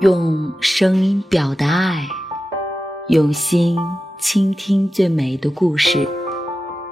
用声音表达爱，用心倾听最美的故事。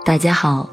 大家好，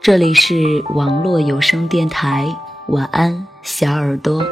这里是网络有声电台，晚安，小耳朵，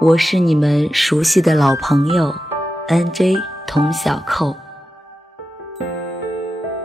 我是你们熟悉的老朋友 N.J. 童小扣。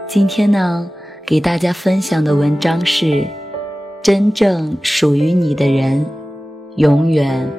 今天呢，给大家分享的文章是：真正属于你的人，永远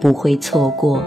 不会错过。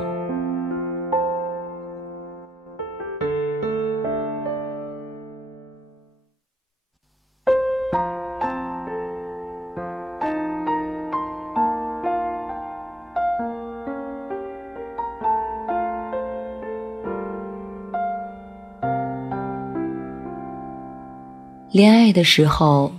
恋爱的时候，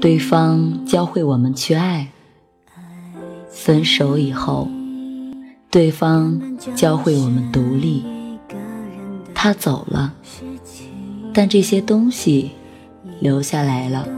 对方教会我们去爱；分手以后，对方教会我们独立。他走了，但这些东西留下来了。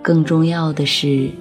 更重要的是，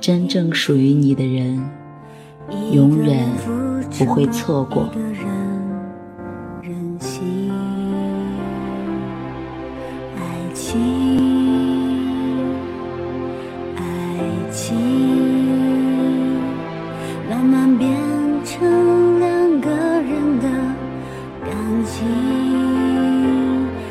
真正属于你的人，永远不会错过。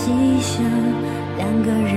牺牲两个人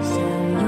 相拥。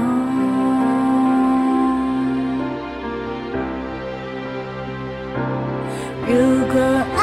如果爱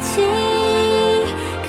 情可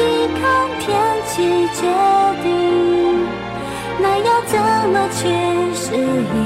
以看天气决定那要怎么去适应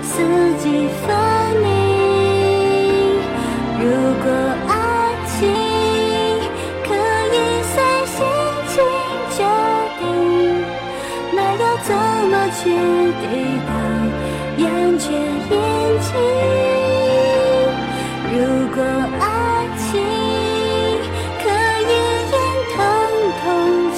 四季风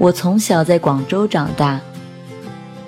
我从小在广州长大，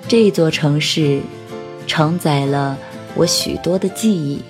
这座城市承载了我许多的记忆。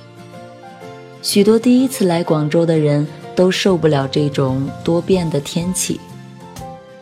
许多第一次来广州的人都受不了这种多变的天气，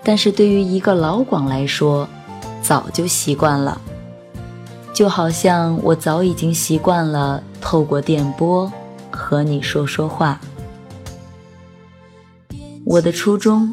但是对于一个老广来说，早就习惯了。就好像我早已经习惯了透过电波和你说说话。我的初衷。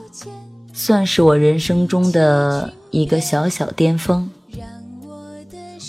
算是我人生中的一个小小巅峰。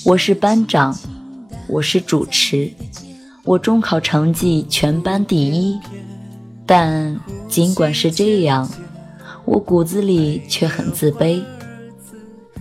我是班长，我是主持，我中考成绩全班第一。但尽管是这样，我骨子里却很自卑。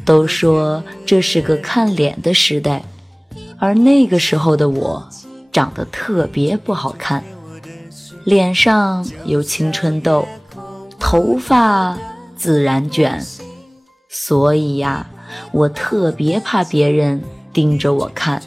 都说这是个看脸的时代，而那个时候的我长得特别不好看，脸上有青春痘，头发。自然卷，所以呀，我特别怕别人盯着我看。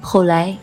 后来，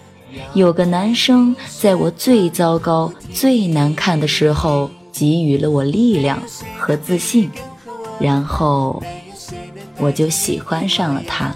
有个男生在我最糟糕、最难看的时候给予了我力量和自信，然后我就喜欢上了他。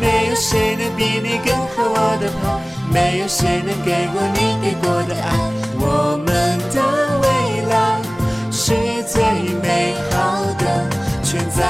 没有谁能比你更合我的拍，没有谁能给我你给过的爱。我们的未来是最美好的存在。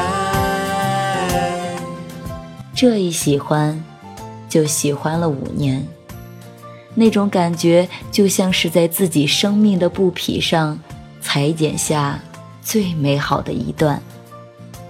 这一喜欢，就喜欢了五年，那种感觉就像是在自己生命的布匹上裁剪下最美好的一段，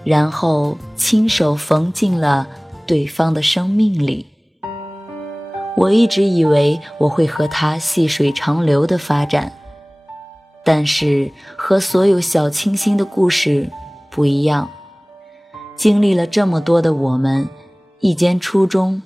然后亲手缝进了对方的生命里。我一直以为我会和他细水长流的发展，但是和所有小清新的故事不一样。经历了这么多的我们，一间初中，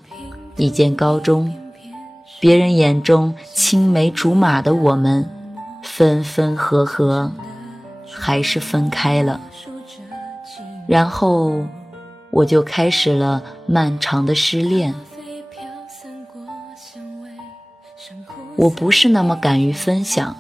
一间高中，别人眼中青梅竹马的我们，分分合合，还是分开了。然后我就开始了漫长的失恋。我不是那么敢于分享，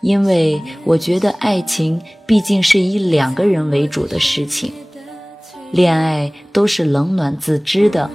因为我觉得爱情毕竟是以两个人为主的事情，恋爱都是冷暖自知的。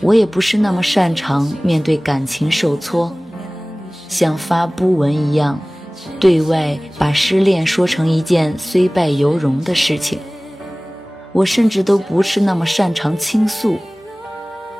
我也不是那么擅长面对感情受挫，像发布文一样，对外把失恋说成一件虽败犹荣的事情。我甚至都不是那么擅长倾诉。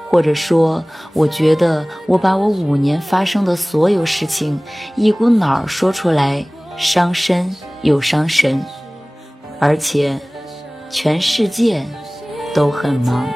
或者说，我觉得我把我五年发生的所有事情一股脑儿说出来，伤身又伤神，而且全世界都很忙。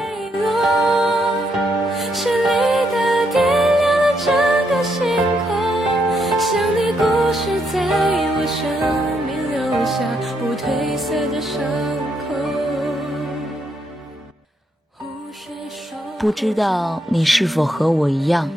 不知道你是否和我一样，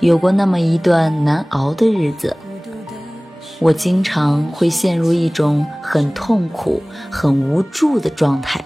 有过那么一段难熬的日子。我经常会陷入一种很痛苦、很无助的状态，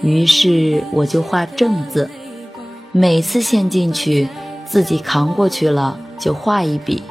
于是我就画正字，每次陷进去，自己扛过去了就画一笔，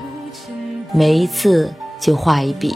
每一次就画一笔，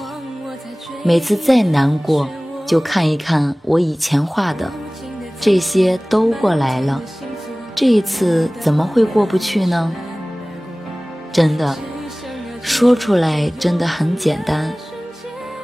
每次再难过就看一看我以前画的。这些都过来了，这一次怎么会过不去呢？真的，说出来真的很简单。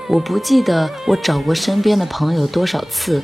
我不记得我找过身边的朋友多少次，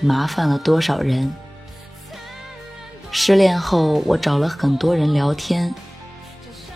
麻烦了多少人。失恋后，我找了很多人聊天。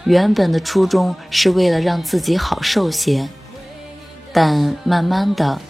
原本的初衷是为了让自己好受些，但慢慢的。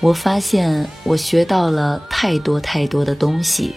我发现我学到了太多太多的东西，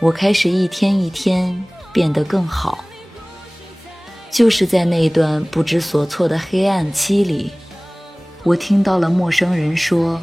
我开始一天一天变得更好。就是在那段不知所措的黑暗期里，我听到了陌生人说：“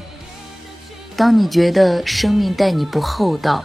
当你觉得生命待你不厚道，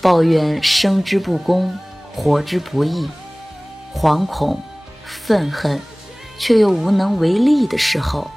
抱怨生之不公，活之不易，惶恐、愤恨，却又无能为力的时候。”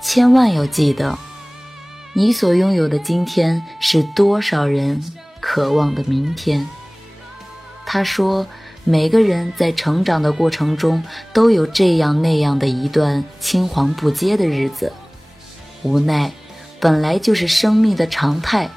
千万要记得，你所拥有的今天是多少人渴望的明天。他说，每个人在成长的过程中都有这样那样的一段青黄不接的日子，无奈本来就是生命的常态。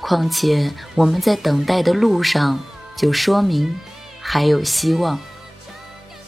况且我们在等待的路上，就说明还有希望。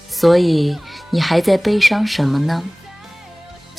所以你还在悲伤什么呢？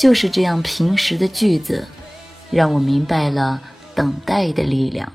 就是这样平时的句子，让我明白了等待的力量。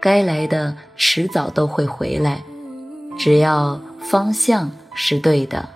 该来的迟早都会回来，只要方向是对的。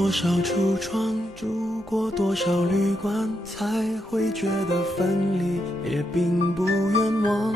多少橱窗，住过多少旅馆，才会觉得分离也并不冤枉。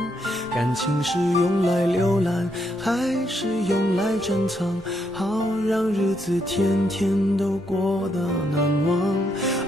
感情是用来浏览，还是用来珍藏？好让日子天天都过得难忘。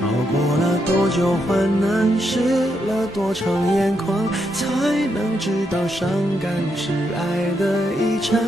熬过了多久患难，湿了多长眼眶，才能知道伤感是爱的遗产。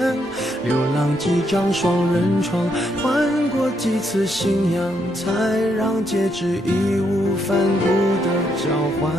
流浪几张双人床，换过几次信仰，才让戒指义无反顾的交换。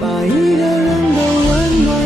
把一个人的温暖。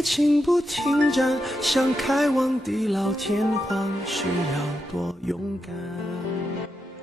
情不停站，想开往地老天荒，需要多勇敢。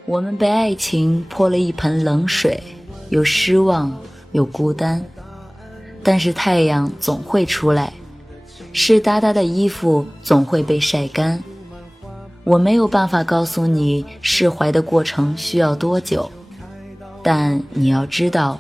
我们被爱情泼了一盆冷水，有失望，有孤单，但是太阳总会出来，湿哒哒的衣服总会被晒干。我没有办法告诉你释怀的过程需要多久，但你要知道，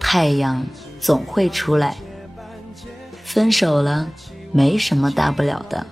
太阳总会出来。分手了，没什么大不了的，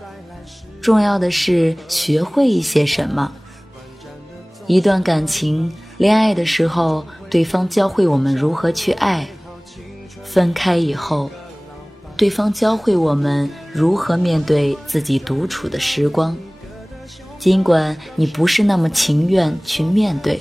重要的是学会一些什么。一段感情，恋爱的时候，对方教会我们如何去爱；分开以后，对方教会我们如何面对自己独处的时光。尽管你不是那么情愿去面对。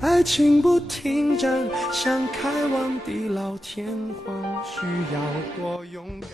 爱情不停站，想开往地老天荒，需要多勇敢。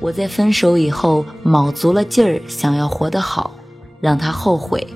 我在分手以后卯足了劲儿，想要活得好，让他后悔。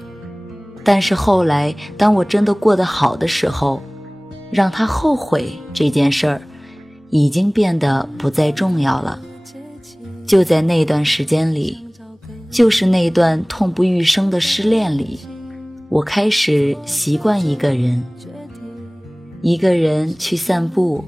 但是后来，当我真的过得好的时候，让他后悔这件事儿，已经变得不再重要了。就在那段时间里，就是那段痛不欲生的失恋里，我开始习惯一个人，一个人去散步，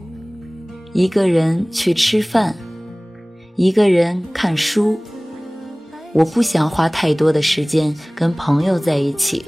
一个人去吃饭，一个人看书。我不想花太多的时间跟朋友在一起。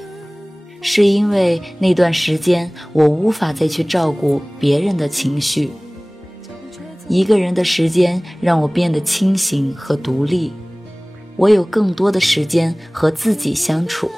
是因为那段时间我无法再去照顾别人的情绪，一个人的时间让我变得清醒和独立，我有更多的时间和自己相处，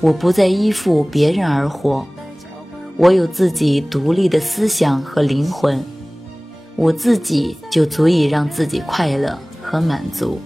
我不再依附别人而活，我有自己独立的思想和灵魂，我自己就足以让自己快乐和满足，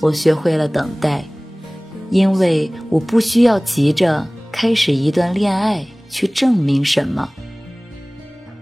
我学会了等待。因为我不需要急着开始一段恋爱去证明什么。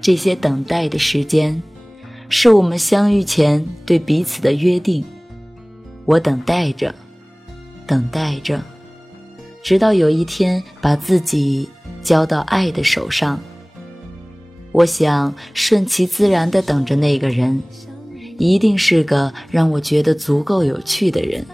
这些等待的时间，是我们相遇前对彼此的约定。我等待着，等待着，直到有一天把自己交到爱的手上。我想顺其自然地等着那个人，一定是个让我觉得足够有趣的人。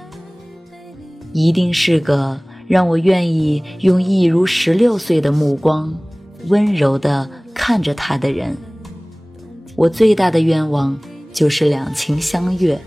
一定是个让我愿意用一如十六岁的目光，温柔地看着他的人。我最大的愿望就是两情相悦。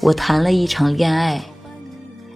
我谈了一场恋爱，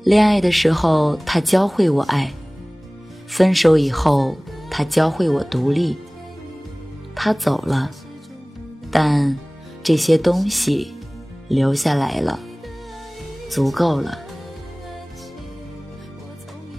恋爱的时候他教会我爱，分手以后他教会我独立。他走了，但这些东西留下来了，足够了。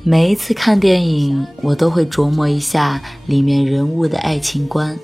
每一次看电影，我都会琢磨一下里面人物的爱情观。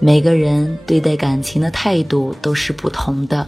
每个人对待感情的态度都是不同的。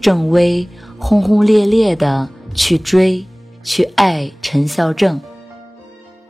郑薇轰轰烈烈的去追、去爱陈孝正，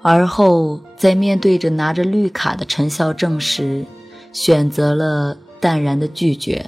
而后在面对着拿着绿卡的陈孝正时，选择了淡然的拒绝。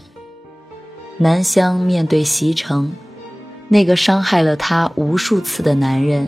南湘面对席城。那个伤害了他无数次的男人，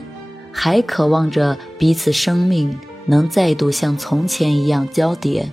还渴望着彼此生命能再度像从前一样交叠。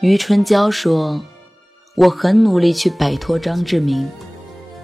余春娇说：“我很努力去摆脱张志明，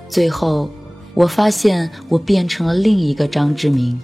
最后，我发现我变成了另一个张志明。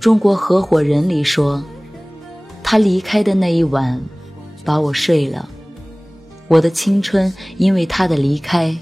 中国合伙人里说，他离开的那一晚，把我睡了。我的青春因为他的离开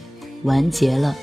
完结了。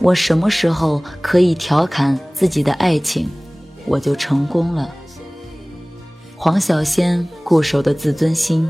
我什么时候可以调侃自己的爱情，我就成功了。黄小仙固守的自尊心，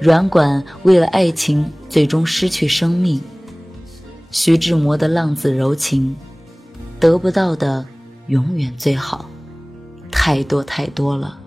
软管为了爱情最终失去生命。徐志摩的浪子柔情，得不到的永远最好，太多太多了。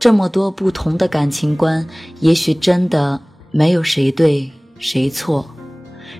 这么多不同的感情观，也许真的没有谁对谁错，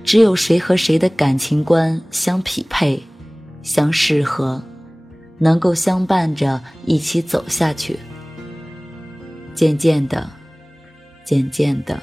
只有谁和谁的感情观相匹配、相适合。能够相伴着一起走下去。渐渐的，渐渐的，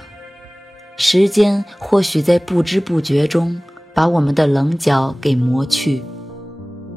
时间或许在不知不觉中把我们的棱角给磨去，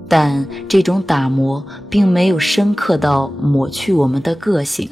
但这种打磨并没有深刻到抹去我们的个性，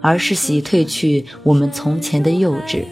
而是洗褪去我们从前的幼稚，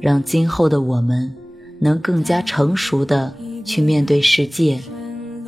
让今后的我们能更加成熟的去面对世界，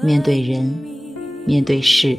面对人。面对事，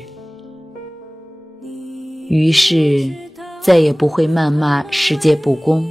于是再也不会谩骂世界不公，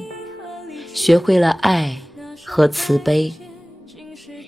学会了爱和慈悲，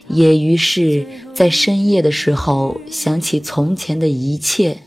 也于是，在深夜的时候想起从前的一切，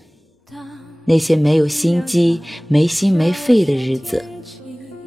那些没有心机、没心没肺的日子，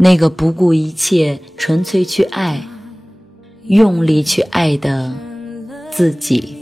那个不顾一切、纯粹去爱、用力去爱的自己。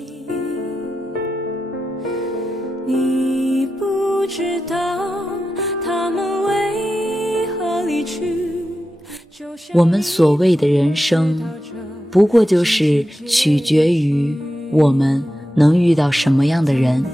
我们所谓的人生，不过就是取决于我们能遇到什么样的人；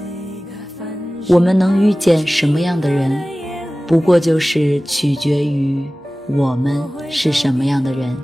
我们能遇见什么样的人，不过就是取决于我们是什么样的人。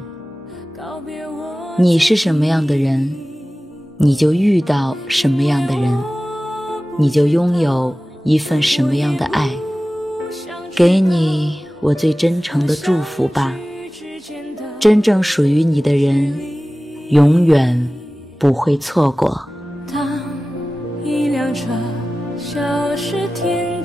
你是什么样的人，你就遇到什么样的人，你就拥有一份什么样的爱。给你我最真诚的祝福吧。真正属于你的人，永远不会错过。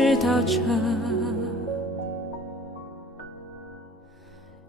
知道这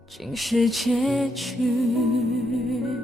竟是结局。